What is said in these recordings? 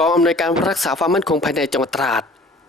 กองอำนวยการรักษาความมั่นคงภายในจังหวัดตราด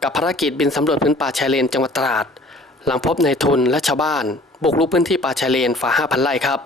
กับภารกิจบินสำรวจพื้นป่าชายเลนจังหวัดตราด หลังพบนายทุนและชาวบ้าน บุกรุกพื้นที่ป่าชายเลนฝ่า 5,000 ไร่ครับ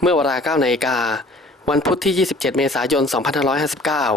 เมื่อเวลา9นาฬิกา วันพุธที่ 27 เมษายน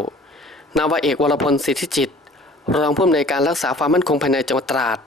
2559 นาวาเอกวรพลสิทธิจิต รองผู้อำนวยการรักษาความมั่นคงภายในจังหวัดตราด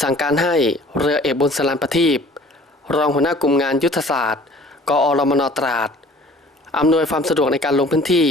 สั่งการให้เรือเอกบุญสลันประทีปรองหัวหน้ากลุ่มงานยุทธศาสตร์ กอรมนตราดอำนวยความสะดวกในการลงพื้นที่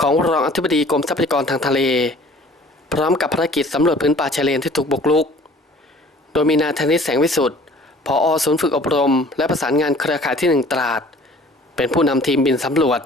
ของรองอธิบดีกรมทรัพยากรทางทะเล พร้อมกับภารกิจสำรวจพื้นป่าชายเลนที่ถูกบุกรุก โดยมีนายธนิตแสงวิสุทธิ์ผอศูนย์ฝึกอบรม และประสานงานเครือข่ายที่หนึ่งตราด เป็นผู้นำทีมบินสำรวจ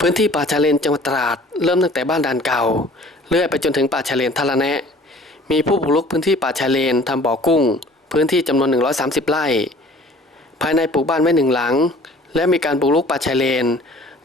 พื้นที่ป่าชายเลนจังหวัดตราด เริ่มตั้งแต่บ้านด่านเก่า เลื่อยไปจนถึงป่าชายเลนทะละแนะ มีผู้บุกรุกพื้นที่ป่าชายเลนทำบ่อกุ้ง พื้นที่จำนวน 130 ไร่ ภายในปลูกบ้านไว้หนึ่งหลัง และมีการบุกรุกป่าชายเลน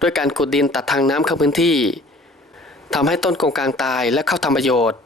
ด้วยการขุดดินตัดทางน้ำเข้าพื้นที่ทำให้ต้นกงกลางตายและเข้าทำประโยชน์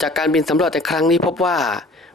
จากการบินสำรวจในครั้งนี้พบว่า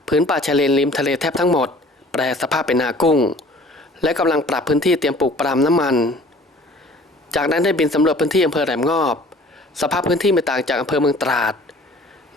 พื้นป่าชายเลนริมทะเลแทบทั้งหมด แปรสภาพเป็นนากุ้ง และกำลังปรับพื้นที่เตรียมปลูกปาล์มน้ำมัน จากนั้นได้บินสำรวจพื้นที่อำเภอแหลมงอบ สภาพพื้นที่ไม่ต่างจากอำเภอเมืองตราด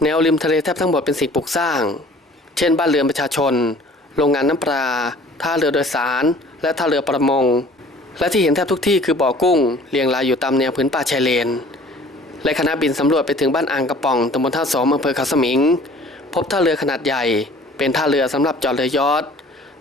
แนวริมทะเลแทบทั้งหมดเป็นสิ่งปลูกสร้าง เช่น บ้านเรือนประชาชน โรงงานน้ำปลาท่าเรือโดยสาร และท่าเรือประมง และที่เห็นแทบทุกที่คือบ่อกุ้งเรียงรายอยู่ตามแนวพื้นป่าชายเลน และคณะบินสำรวจไปถึงบ้านอ่างกระป๋องตำบลท่าสอมอำเภอเขาสมิง พบท่าเรือขนาดใหญ่ เป็นท่าเรือสำหรับจอดเรือยอท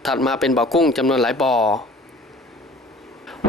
ถัดมาเป็นบ่อกุ้งจำนวนหลายบ่อ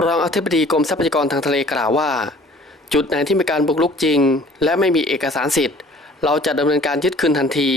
รองอธิบดีกรมทรัพยากรทางทะเลกล่าวว่า จุดไหนที่มีการบุกรุกจริง และไม่มีเอกสารสิทธิ์ เราจะดำเนินการยึดคืนทันที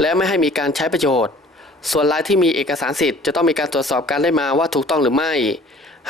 และไม่ให้มีการใช้ประโยชน์ ส่วนรายที่มีเอกสารสิทธิ์จะต้องมีการตรวจสอบการได้มาว่าถูกต้องหรือไม่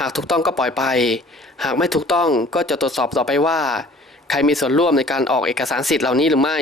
หากถูกต้องก็ปล่อยไป หากไม่ถูกต้องก็จะตรวจสอบต่อไปว่า ใครมีส่วนร่วมในการออกเอกสารสิทธิ์เหล่านี้หรือไม่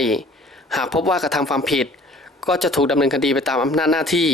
หากพบว่ากระทำความผิด ก็จะถูกดำเนินคดีไปตามอำนาจหน้าที่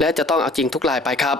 และจะต้องเอาจริงทุกรายไปครับ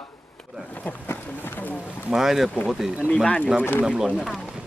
ไม้เนี่ยปกติมันมีบ้านอยู่ น้ำขึ้นน้ำลง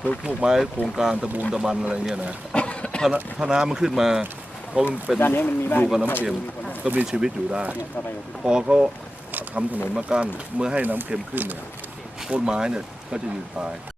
พวกพวกไม้โครงการตะบูนตะบันอะไรเงี้ยนะถ้าน้ำถ้าน้ำมันขึ้นมาเพราะมันเป็นด้านนี้มันมีบ้านดูกับน้ำเค็มก็มีชีวิตอยู่ได้ เนี่ยเข้าไป พอเขาทำถนนมากั้นเมื่อให้น้ำเค็มขึ้นเนี่ย ต้นไม้เนี่ยก็จะยืนตาย